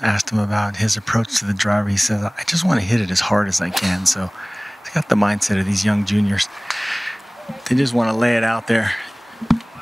I asked him about his approach to the driver. He says, I just want to hit it as hard as I can. So he's got the mindset of these young juniors. They just want to lay it out there.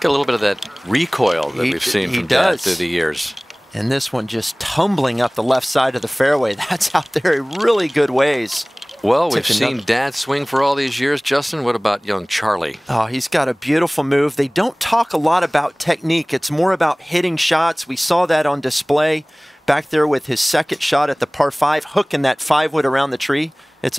Got a little bit of that recoil that He- we've seen he from Dad through the years. And this one just tumbling up the left side of the fairway. That's out there in really good ways. Well, we've seen another- Dad swing for all these years. Justin, what about young Charlie? Oh, he's got a beautiful move. They don't talk a lot about technique. It's more about hitting shots. We saw that on display back there with his second shot at the par five, hooking that five wood around the tree. It's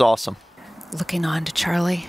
awesome. Looking on to Charlie.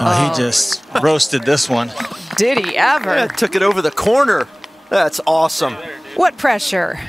Oh, he oh. just roasted this one. Did he ever? Yeah, took it over the corner. That's awesome. What pressure?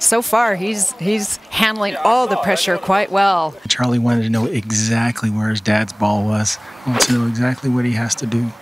So far, he's he's handling all the pressure quite well. Charlie wanted to know exactly where his dad's ball was. Wants to know exactly what he has to do.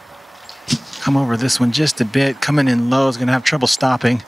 Come over this one just a bit. Coming in low is going to have trouble stopping.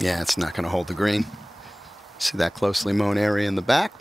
Yeah, it's not going to hold the green. See that closely mown area in the back?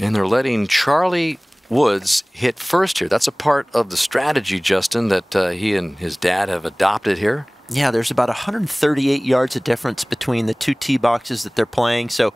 And they're letting Charlie Woods hit first here. That's a part of the strategy, Justin, that uh, he and his dad have adopted here. Yeah, there's about 138 yards of difference between the two tee boxes that they're playing. So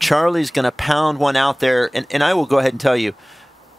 Charlie's going to pound one out there. And, and I will go ahead and tell you,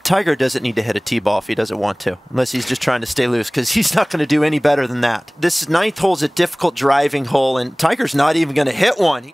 Tiger doesn't need to hit a tee ball if he doesn't want to, unless he's just trying to stay loose, because he's not going to do any better than that. This ninth hole's a difficult driving hole, and Tiger's not even going to hit one.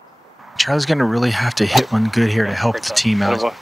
Charlie's going to really have to hit one good here to help the team out.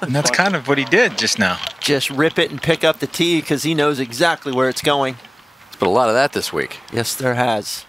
and that's kind of what he did just now. Just rip it and pick up the tee because he knows exactly where it's going. There's been a lot of that this week. Yes, there has.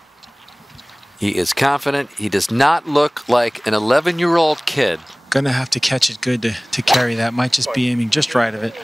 He is confident. He does not look like an 11 year old kid. Going to have to catch it good to, to carry that. Might just be aiming just right of it.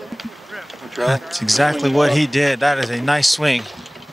That's exactly what he did. That is a nice swing.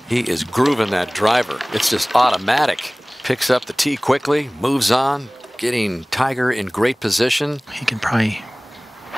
He is grooving that driver. It's just automatic. Picks up the tee quickly, moves on, getting Tiger in great position. He can probably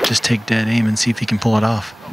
just take dead aim and see if he can pull it off.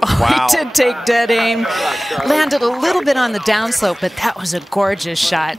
Wow. He did take dead aim. Landed a little bit on the downslope, but that was a gorgeous shot.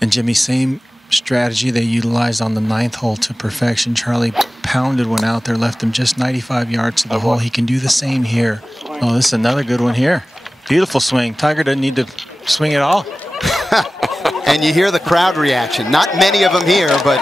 And Jimmy, same strategy they utilized on the ninth hole to perfection. Charlie pounded one out there, left him just 95 yards to the hole. He can do the same here. Oh, this is another good one here. Beautiful swing. Tiger doesn't need to swing at all. And you hear the crowd reaction. Not many of them here, but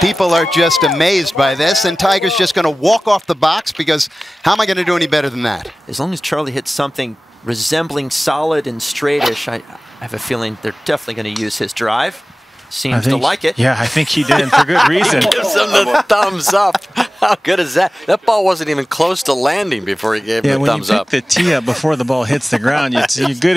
people are just amazed by this. And Tiger's just going to walk off the box because how am I going to do any better than that? As long as Charlie hits something resembling solid and straightish, I, I have a feeling they're definitely going to use his drive. I Seems to like it. Yeah, I think he did, for good reason. Gives him the thumbs up. How good is that? That ball wasn't even close to landing before he gave Yeah, him the when you thumbs pick up. the tee up before the ball hits the ground, it's a good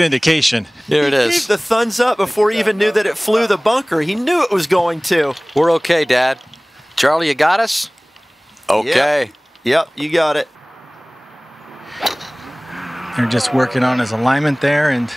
indication. Here it is. He gave the thumbs up before he even knew that it flew the bunker. He knew it was going to. We're okay, Dad. Charlie, you got us? Okay. Yep, you got it. They're just working on his alignment there, and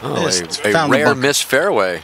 Oh, a, a found rare bunker. miss fairway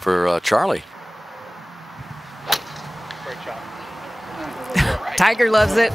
for uh, Charlie. Tiger loves it.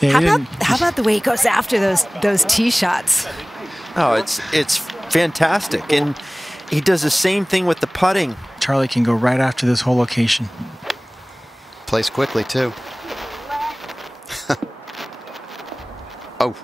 yeah, How about, how about the way he goes after those those tee shots? Oh, it's it's fantastic, and he does the same thing with the putting. Charlie can go right after this whole location. Plays quickly, too. Oh.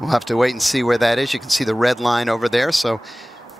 We'll have to wait and see where that is. You can see the red line over there, so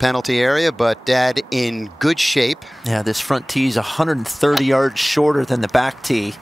penalty area, but Dad in good shape. Yeah, this front tee is 130 yards shorter than the back tee.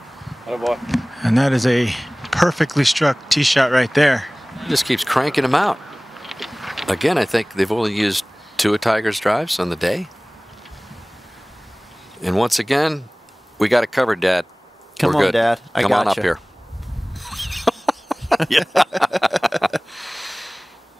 And that is a perfectly struck tee shot right there. Just keeps cranking them out. Again, I think they've only used two of Tiger's drives on the day. And once again, we got it covered, Dad. Come We're on, good. Dad. I Come on up gotcha. here.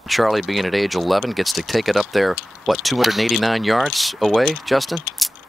Charlie, being at age 11, gets to take it up there, what, 289 yards away, Justin?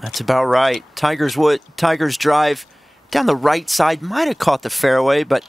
That's about right. Tiger's wood, Tiger's drive down the right side might have caught the fairway, but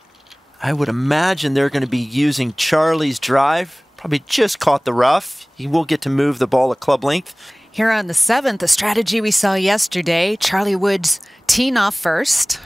I would imagine they're going to be using Charlie's drive. Probably just caught the rough. He will get to move the ball at club length. Here on the seventh, the strategy we saw yesterday, Charlie Woods teeing off first.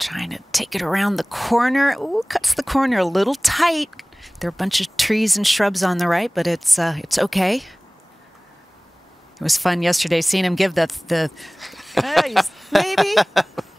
Trying to take it around the corner. Ooh, cuts the corner a little tight. There are a bunch of trees and shrubs on the right, but it's uh, it's okay. It was fun yesterday seeing him give that the uh, he's- maybe.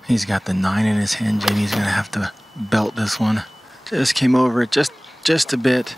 He's got the nine in his hand, Jimmy. He's going to have to belt this one. Just came over it just, just a bit.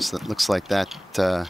So it looks like that uh,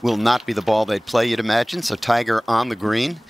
will not be the ball they'd play, you'd imagine. So Tiger on the green.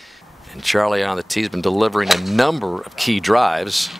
And Charlie on the tee has been delivering a number of key drives.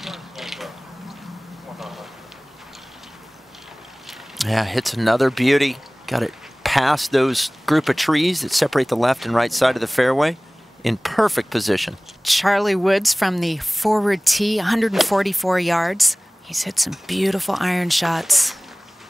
Yeah, hits another beauty. Got it past those group of trees that separate the left and right side of the fairway in perfect position. Charlie Woods from the forward tee, 144 yards. He's hit some beautiful iron shots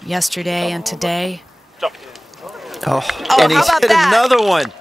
yesterday and today. Oh, Oh, and how he's hit that? another one.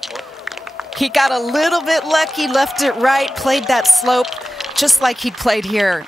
He got a little bit lucky, left it right, played that slope just like he'd played here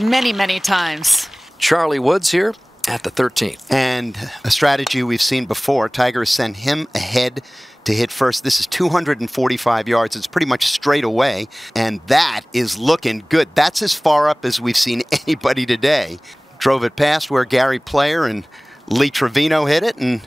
many, many times. Charlie Woods here at the 13th. And a strategy we've seen before. Tiger has sent him ahead to hit first. This is 245 yards. It's pretty much straight away. And that is looking good. That's as far up as we've seen anybody today. Drove it past where Gary Player and Lee Trevino hit it. And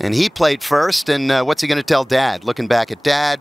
and he played first. And uh, what's he going to tell Dad? Looking back at Dad.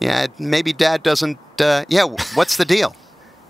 Yeah, maybe Dad doesn't. Uh, yeah, what's the deal?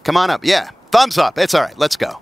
Come on up. Yeah, thumbs up. It's all right. Let's go.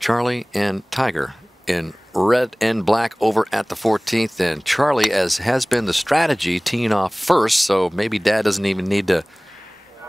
Charlie and Tiger in red and black over at the 14th. And Charlie, as has been the strategy, teeing off first, so maybe Dad doesn't even need to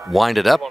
wind it up.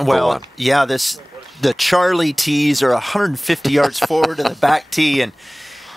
Well, yeah, this the Charlie tees are 150 yards forward in the back tee, and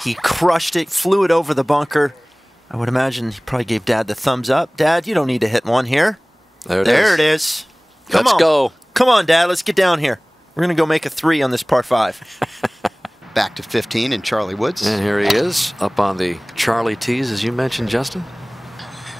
he crushed it, flew it over the bunker. I would imagine he probably gave Dad the thumbs up. Dad, you don't need to hit one here. there it there is. it is. Come Let's on. go. Come on, Dad. Let's get down here. We're gonna go make a three on this par five. Back to 15 and Charlie Woods. And here he is up on the Charlie tees, as you mentioned, Justin.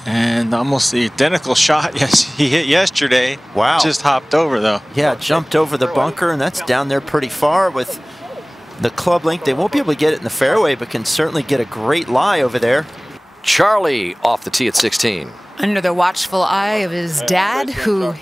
And almost the identical shot yes, he hit yesterday. Wow. Just hopped over, though. Yeah, jumped over the bunker, and that's down there pretty far with the club length. They won't be able to get it in the fairway, but can certainly get a great lie over there. Charlie off the tee at 16. Under the watchful eye of his dad, who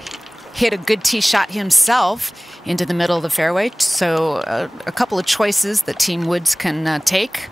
hit a good tee shot himself into the middle of the fairway. So, uh, a couple of choices that Team Woods can uh, take.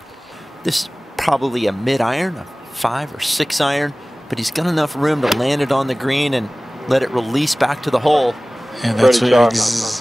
This is probably a mid iron, a five or six iron, but he's got enough room to land it on the green and let it release back to the hole. And that's what, ex-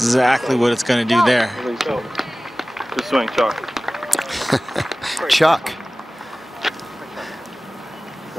exactly what it's going to do there. Good swing, Chuck. Chuck.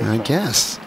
I guess.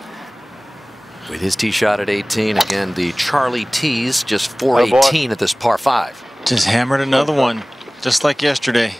With his tee shot at 18, again, the Charlie tees just 418 at this par 5. Just hammered another one, just like yesterday.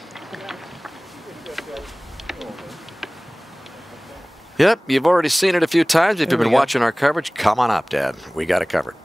Yep, you've already seen it a few times. If you've been watching our coverage, come on up, Dad. We got it covered.